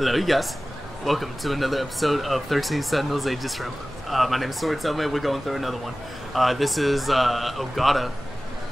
Hello, you guys. Welcome to another episode of 13 Sentinels Aegis Rim. Uh, my name is Sword Selma. We're going through another one. Uh, this is uh, Ogata.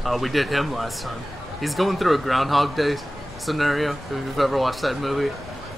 Uh, we did him last time. He's going through a Groundhog Day scenario, if you've ever watched that movie.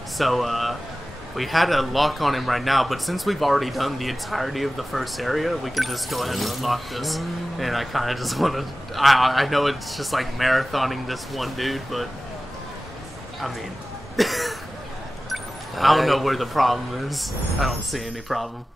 So, uh, we had a lock on him right now, but since we've already done the entirety of the first area, we can just go ahead and unlock this. And I kind of just want to... I, I know it's just like marathoning this one dude, but... I mean... I don't know where the problem is. I don't see any problem.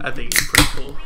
I think it's pretty cool.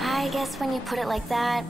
I guess when you put it like that,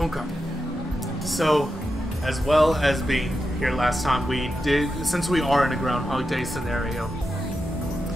Okay. So, as well as being here last time, we did, since we are in a Groundhog Day scenario,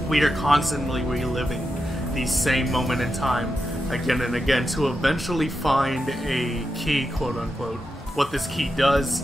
we are constantly reliving the same moment in time again and again to eventually find a key, quote unquote. What this key does,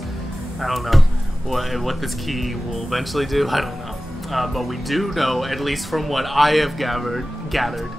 I don't know. What, what this key will eventually do, I don't know. Uh, but we do know, at least from what I have gathered, gathered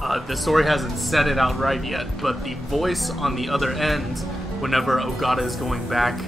uh, the story hasn't said it outright yet, but the voice on the other end, whenever Ogata is going back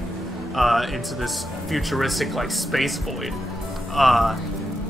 uh, into this futuristic like space void, uh,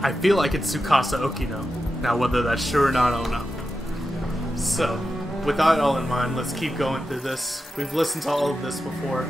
I feel like it's Tsukasa Okino. Now, whether that's true or not, I don't know. So, with that all in mind, let's keep going through this. We've listened to all of this before,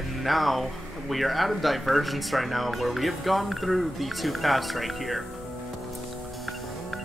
and now we are at a divergence right now where we have gone through the two paths right here.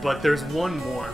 But there's one more.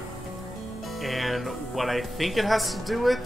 And what I think it has to do with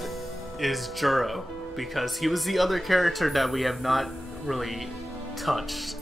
is Juro, because he was the other character that we have not really touched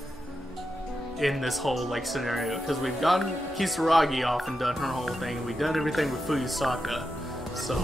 in this whole like scenario. Because we've gotten Kisaragi off and done her whole thing, we've done everything with Fuyusaka. So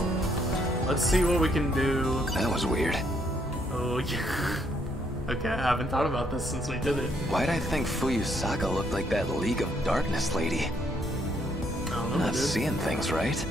let's see what we can do. That was weird. Oh yeah. okay, I haven't thought about this since we did it. Why'd I think Fuyusaka looked like that League of Darkness lady? I don't know. I'm not dude. seeing things right.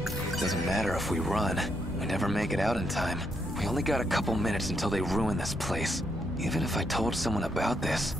It Doesn't matter if we run. We never make it out in time. We only got a couple minutes until they ruin this place. Even if I told someone about this,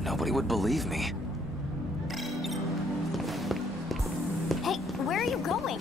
nobody would believe me. hey, where are you going?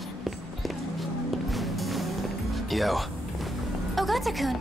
Yo, Ogata-kun.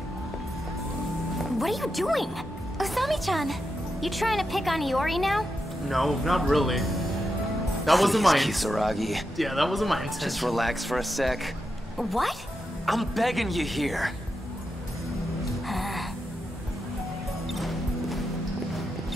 What are you doing? Osami-chan, you trying to pick on Iori now? No, not really. That wasn't my. please, Kisaragi. Yeah, that wasn't my intention. Just relax for a sec. What? I'm begging you here.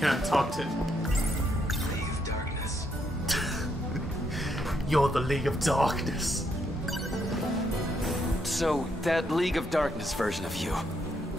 Can't talk to? League Darkness. You're the League of Darkness. So, that League of Darkness version of you.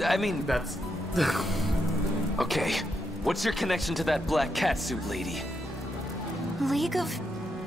I mean, That's. okay, what's your connection to that black catsuit lady? League of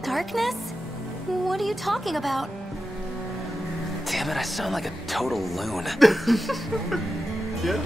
Darkness? What are you talking about? Damn it, I sound like a total loon. yeah,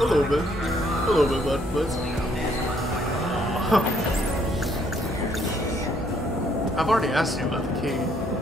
a little bit, a little bit, but but. I've already asked you about the key.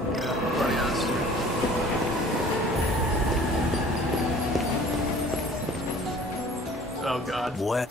Oh God. what?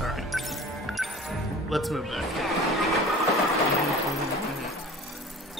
All right. Let's move back.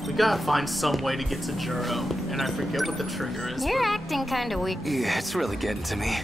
We gotta find some way to get to Juro, and I forget what the trigger is. You're acting kinda weak. Yeah, it's really getting to me.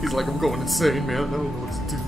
He's like, I'm going insane, man. I don't know what to do.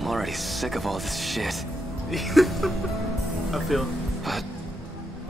I'm already sick of all this shit. I feel. But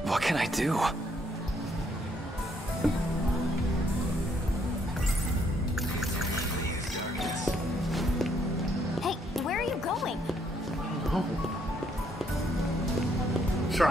what can I do?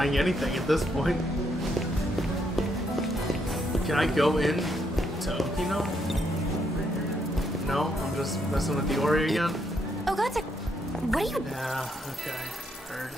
Trying anything at this point. Can I go in to Okino? No, I'm just messing with the Ori again. Oh, Ogata, what are you... Yeah, okay. Heard.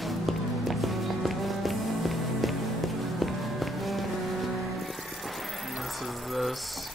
And This is this.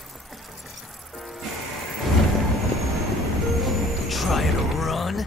Trying to run?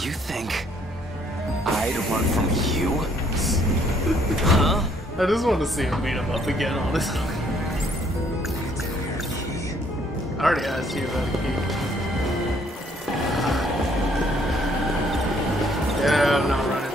You think I'd run from you? Huh? I just want to see him beat him up again, honestly. I already asked you about a key. Yeah, I'm not running.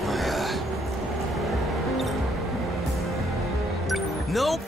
Nope.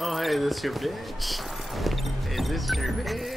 Oh, hey, this your bitch.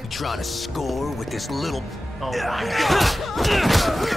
Trying to score with this little. Oh my god.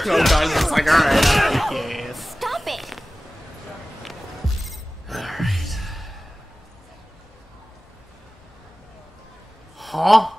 oh god, it's like, alright, yes. Stop it! Alright. Huh?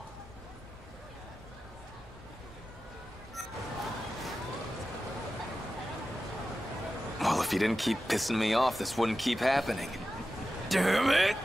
Well, if you didn't keep pissing me off, this wouldn't keep happening. Damn it!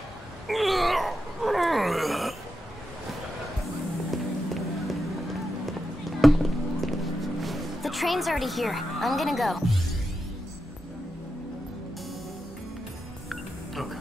Train's already here. I'm gonna go. Okay.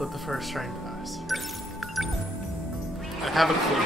Let the first train pass. I have a clue.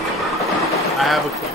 I have a clue.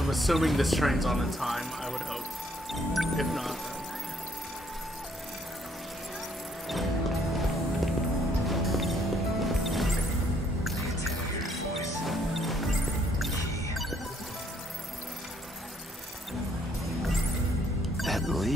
I'm assuming this train's on in time, I would hope. If not,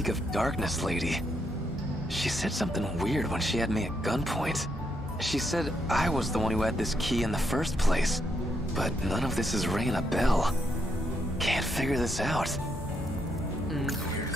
Of Darkness lady. She said something weird when she had me at gunpoint. She said I was the one who had this key in the first place. But none of this is ringing a bell. Can't figure this out.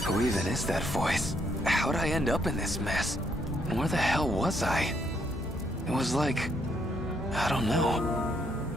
Who even is that voice? How'd I end up in this mess? Where the hell was I? It was like... I don't know.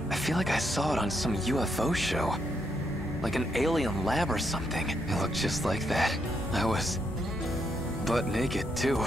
I feel like I saw it on some UFO show. Like an alien lab or something. It looked just like that. I was... butt naked, too.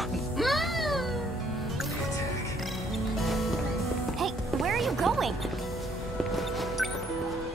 Hey, where are you going?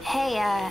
Hey, uh...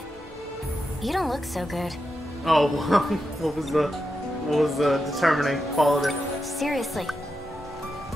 You don't look so good. Oh, what was the what was the determining quality? Seriously.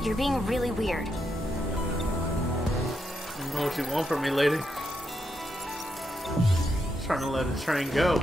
You're being really weird. I don't know what you want from me, lady. Trying to let a train go.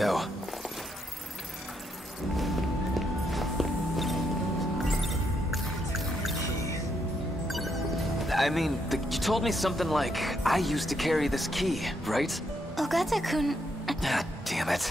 Yo. I mean, the, you told me something like, I used to carry this key, right? Ogata-kun... Ah, damn it.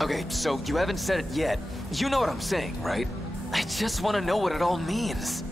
Okay, so you haven't said it yet. You know what I'm saying, right? I just want to know what it all means.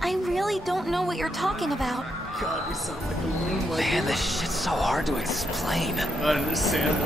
I really don't know what you're talking about. God, you sound like a loon like Man, this shit's so hard to explain. I understand.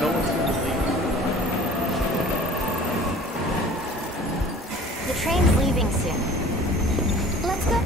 No one's gonna believe. The train's leaving soon. Let's go.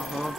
Uh-huh.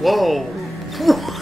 Whoa!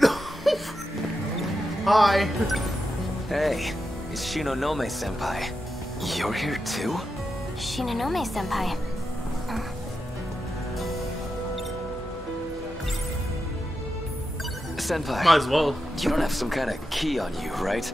What? Hi! Hey, it's Shinonome senpai. You're here too? Shinonome-senpai. Senpai, Might as well. you don't have some kind of key on you, right?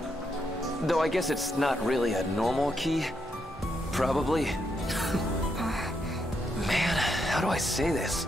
Though I guess it's not really a normal key. Probably. Man, how do I say this?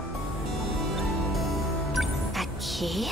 A key?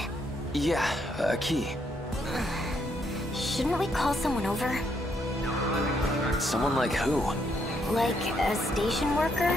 Yeah, a key. Shouldn't we call someone over? Someone like who? Like a station worker?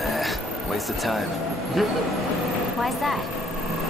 Eh, waste of time. Why's that?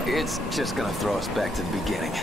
It's just gonna throw us back to the beginning.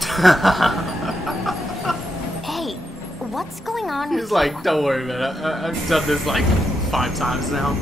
Hey, what's going on with He's like, don't worry about it. I- I've done this like five times now.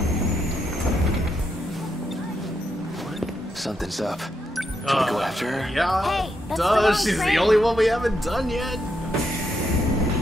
Something's up. Should we go after her? Yeah. Hey, that's Duh, wrong she's train. the only one we haven't done yet.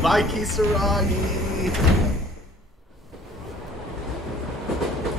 Bye, Kisaragi.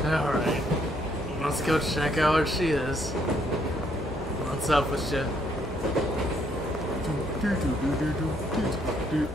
Alright. Let's go check out where she is. What's up with you?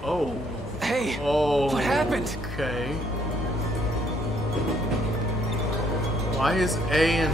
Oh. Hey! Oh. What happened? Okay. Why is A and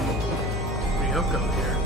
Ryoko here?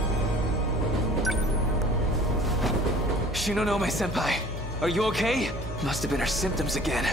Shinonome senpai, are you okay? Must have been her symptoms again.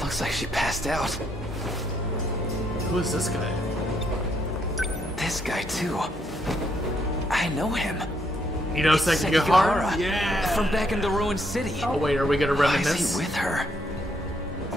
Looks like she passed out. Who is this guy? Guy too. I know him. You know It's Sekigahara? Yeah. From back in the ruined city. Oh wait, are we gonna Why is reminisce? he with her?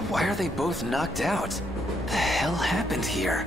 Why are they both knocked out? The hell happened here?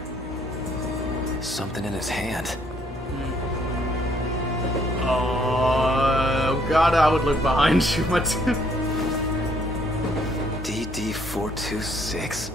Something in his hand. Hmm. Oh God, I would look behind you. What? DD426?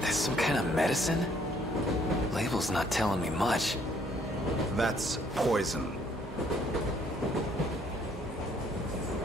That's some kind of medicine? Label's not telling me much. That's poison.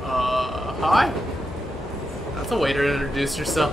uh, hi. That's a way to introduce yourself.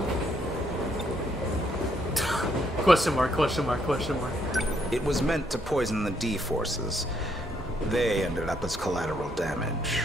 question mark? Question mark? Question mark? It was meant to poison the D-forces. They ended up as collateral damage.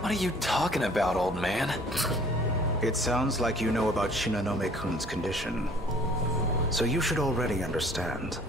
What are you talking about, old man? It sounds like you know about Shinonome-kun's condition. So you should already understand.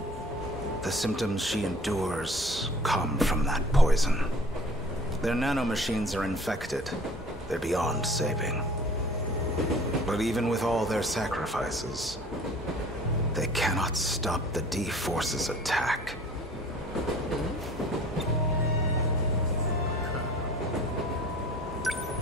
The symptoms she endures come from that poison. Their nanomachines are infected. They're beyond saving. But even with all their sacrifices, they cannot stop the D-Force's attack.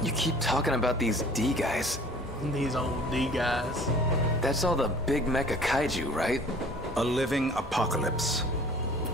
You keep talking about these D guys. These old D guys. That's all the big mecha kaiju, right? A living apocalypse.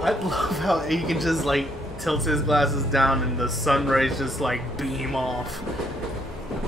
I love how he can just like tilt his glasses down and the sun rays just like beam off.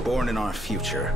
Born in our future,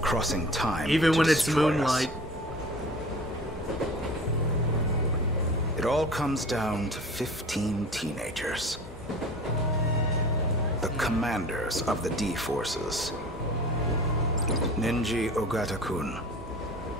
crossing time. Even to when it's destroy us. moonlight. It all comes down to 15 teenagers. The commanders of the D-Forces. Nenji Ogata-kun.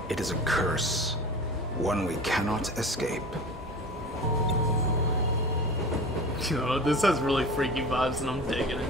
It is a curse. One we cannot escape. You oh, know, this has really freaky vibes and I'm digging it.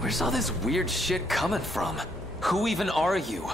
Where's all this weird shit coming from? Who even are you?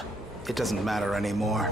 It doesn't matter anymore.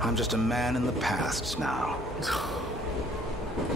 I'm just a man in the past now.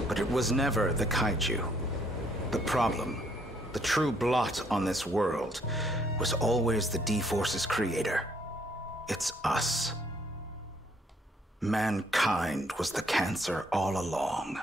But it was never the kaiju. The problem, the true blot on this world, was always the D-Force's creator. It's us. Mankind was the cancer all along.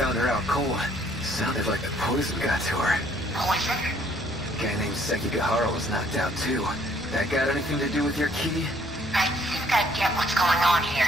Found her out cold. Sounded like the poison got to her. Poison? A guy named Sekigahara was knocked out too. That got anything to do with your key? I think I get what's going on here.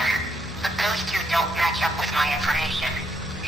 But those two don't match up with my information.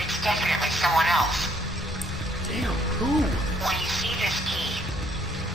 It's definitely someone else. Damn, who? When you see this key,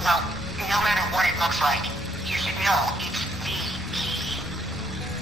well, no matter what it looks like, you should know it's the key.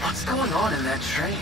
What's going on in that train?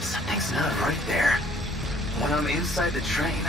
Something's not right there. When I'm inside the train,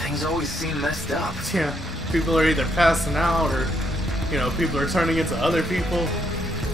things always seem messed up. Yeah, people are either passing out or, you know, people are turning into other people.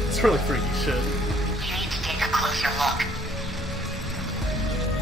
It's really freaky shit. You need to take a closer look.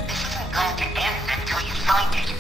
This isn't going to end until you find it.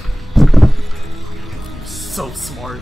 So smart.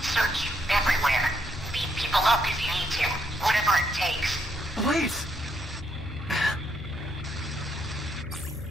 Search everywhere. Beat people up if you need to. Whatever it takes. Wait!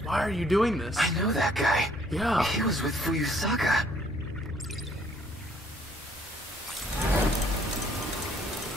Why are you doing this? I know that guy. Yeah. He was with Fuyusaka.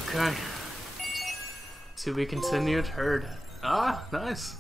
Okay. To be continued. Heard. Ah, nice.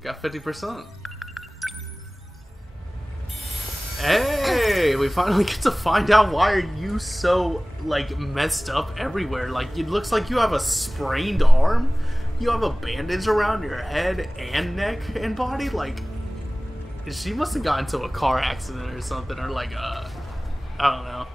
Got 50%. Hey, we finally get to find out why are you so like messed up everywhere. Like it looks like you have a sprained arm. You have a bandage around your head and neck and body. Like she must have gotten into a car accident or something, or like uh, I don't know.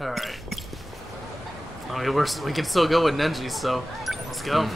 All right. I mean, we're we can still go with Nenji, so let's go.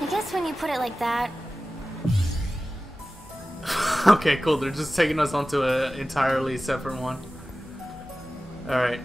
I guess when you put it like that, Okay, cool. They're just taking us onto an entirely separate one. Alright.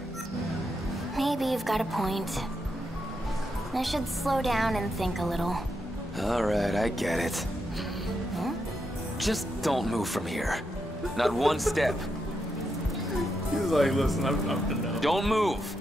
Maybe you've got a point. I should slow down and think a little. Alright, I get it. Hmm? Just don't move from here. Not one step. He's like, listen, I'm up to no. Don't move.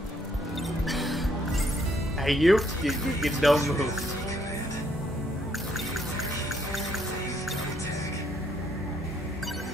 Hey, you, you, you don't move.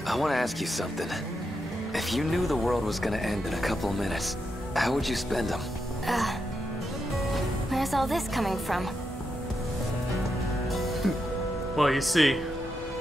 I want to ask you something. If you knew the world was gonna end in a couple of minutes, how would you spend them? Where's all this coming from? Well, you see,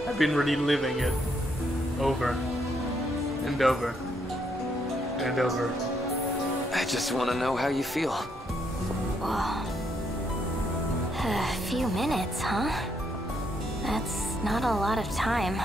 I've been reliving it over and over and over. I just want to know how you feel. A few minutes, huh? That's not a lot of time.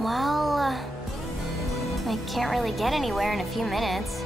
Well, uh, I can't really get anywhere in a few minutes.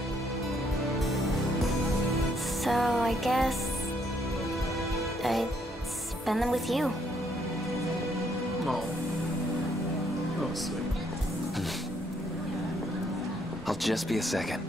So I guess I'd spend them with you. Oh. Oh, sweet. I'll just be a second.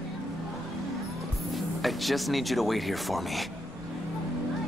I just need you to wait here for me.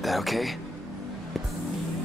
That okay?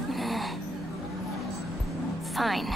Fine.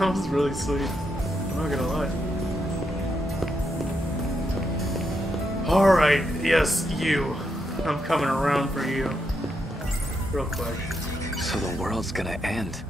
That was really sweet. I'm not gonna lie. Alright, yes, you. I'm coming around for you. Real quick. So the world's gonna end.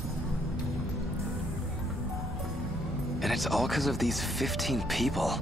And it's all because of these 15 people.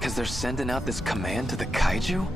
Because they're sending out this command to the kaiju?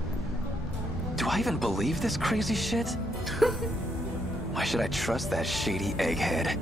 Do I even believe this crazy shit? Why should I trust that shady egghead?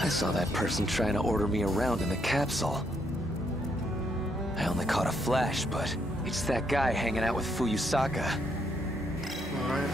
I saw that person trying to order me around in the capsule. I only caught a flash, but it's that guy hanging out with Fuyusaka. Alright.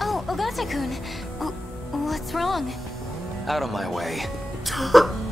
Oh, Ogata-kun. Oh, what's wrong? Out of my way.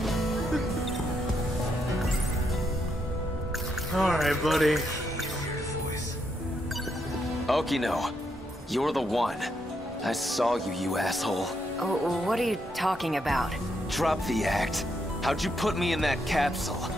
Alright, buddy. Okino, you're the one. I saw you, you asshole. Oh, what are you talking about? Drop the act. How'd you put me in that capsule?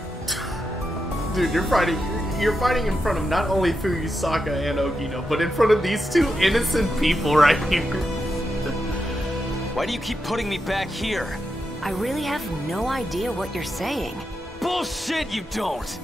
Dude, you're fighting. You're fighting in front of not only Fuyusaka and Okino, but in front of these two innocent people right here. Why do you keep putting me back here? I really have no idea what you're saying. Bullshit, you don't!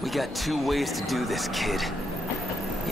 We got two ways to do this, kid.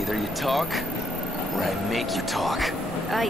Either you talk, or I make you talk. I,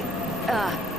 uh,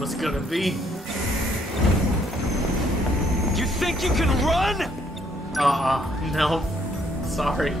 What's it gonna be? You think you can run? Uh, no. Sorry.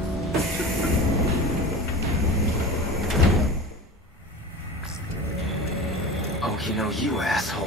Okino, you asshole.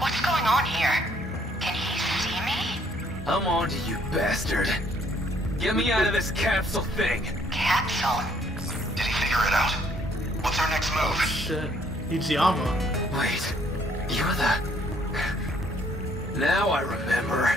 What's going on here? Can he see me? I'm on to you, bastard. Get me out of this capsule thing. Capsule? Did he figure it out? What's our next move? Shit. Hijiyama. Wait, you're the... Now I remember.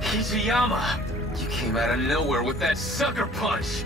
Hijiyama! You came out of nowhere with that sucker punch!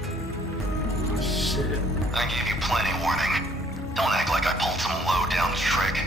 Oh, shit. I gave you plenty warning. Don't act like I pulled some low-down trick.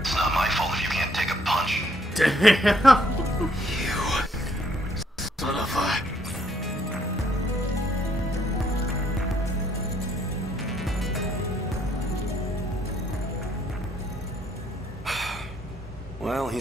It's not my fault if you can't take a punch. Damn.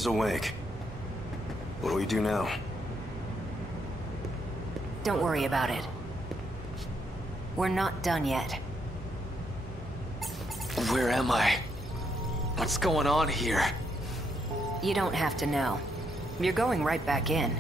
Well, he's awake. What do we do now? don't worry about it. We're not done yet. Where am I? What's going on here? You don't have to know. You're going right back in.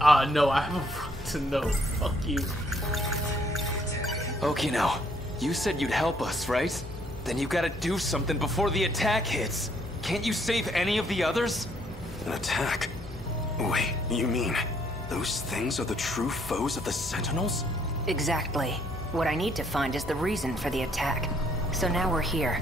Ah, no, I have a right to know. Fuck you. Okino, you said you'd help us, right? Then you gotta do something before the attack hits. Can't you save any of the others? An attack? Wait, you mean those things are the true foes of the Sentinels? Exactly. What I need to find is the reason for the attack. So now we're here.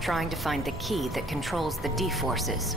trying to find the key that controls the D-forces.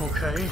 Okay.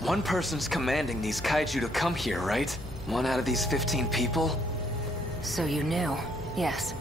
One person's commanding these kaiju to come here, right? One out of these 15 people? So you knew, yes.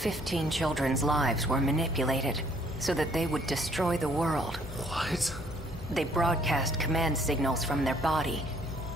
Fifteen children's lives were manipulated so that they would destroy the world. What? They broadcast command signals from their body,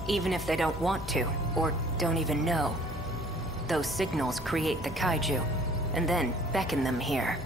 even if they don't want to, or don't even know. Those signals create the kaiju, and then beckon them here.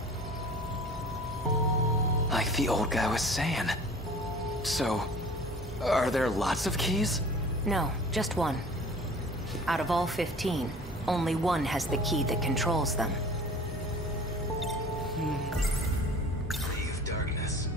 Like the old guy was saying. So, are there lots of keys? No, just one. Out of all 15, only one has the key that controls them. League of Darkness.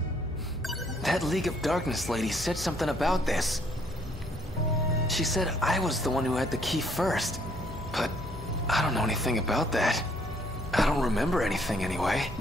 That League of Darkness lady said something about this. She said I was the one who had the key first. But I don't know anything about that. I don't remember anything anyway.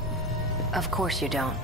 Of course you don't.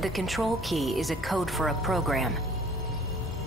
The control key is a code for a program.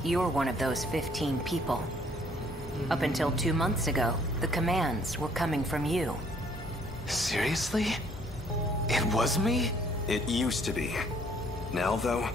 You're one of those 15 people. Up until two months ago, the commands were coming from you. Seriously? It was me? It used to be. Now, though,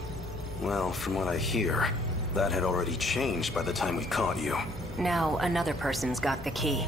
well, from what I hear, that had already changed by the time we caught you. Now another person's got the key.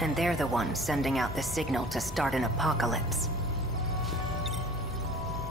And they're the ones sending out the signal to start an apocalypse.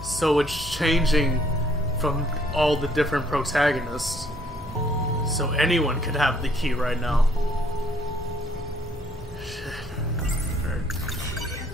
So it's changing from all the different protagonists. So anyone could have the key right now. Shit.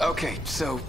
Okay, so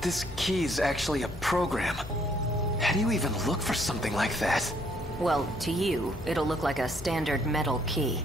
this key is actually a program. How do you even look for something like that? Well, to you, it'll look like a standard metal key.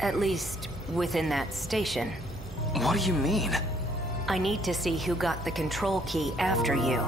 At least, within that station. What do you mean? I need to see who got the control key after you.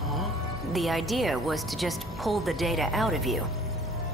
Huh? The idea was to just pull the data out of you.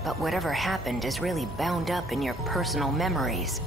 But whatever happened is really bound up in your personal memories.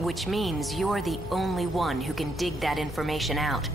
Which means you're the only one who can dig that information out.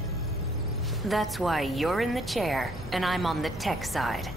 That's why you're in the chair and I'm on the tech side.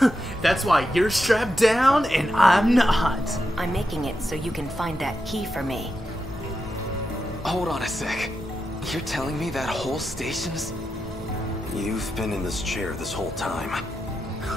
That's why you're strapped down and I'm not. I'm making it so you can find that key for me. Hold on a sec. You're telling me that whole station's... You've been in this chair this whole time.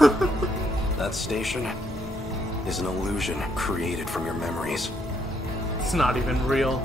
that station is an illusion created from your memories. It's not even real.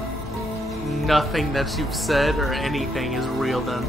Nothing that you've said or anything is real then.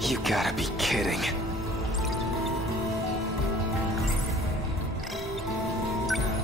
You gotta be kidding.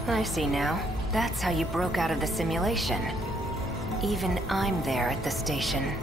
I see now. That's how you broke out of the simulation. Even I'm there at the station.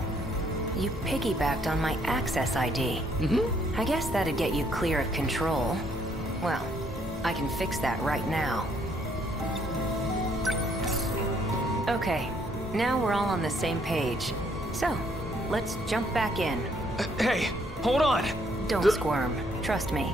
You piggybacked on my access ID. Mm-hmm. I guess that'd get you clear of control. Well, I can fix that right now. Okay, now we're all on the same page. So, let's jump back in. Uh, hey, hold on! Don't squirm. Trust me.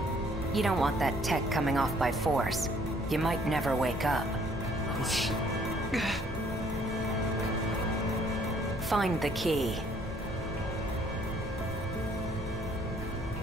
You don't want that tech coming off by force. You might never wake up. Find the key.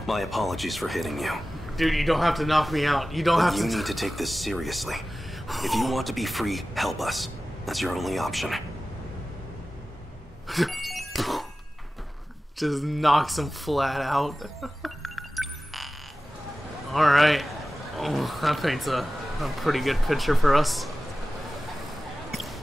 My apologies for hitting you. Dude, you don't have to knock me out. You don't But have you to. You need to take this seriously. If you want to be free, help us. That's your only option. Just knocks him flat out. Alright. Oh, that paints a, a pretty good picture for us.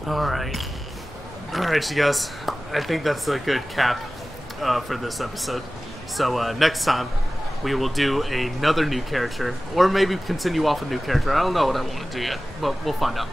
Alright. Alright, you guys. I think that's a good cap uh, for this episode. So uh, next time, we will do another new character, or maybe continue off a new character. I don't know what I want to do yet, but we'll find out.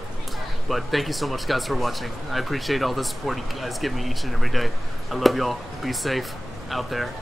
But thank you so much, guys, for watching. I appreciate all the support you guys give me each and every day. I love y'all. Be safe out there.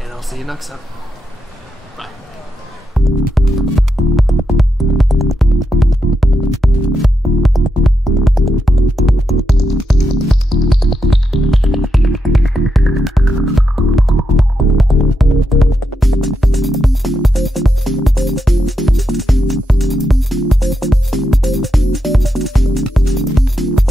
And I'll see you next time.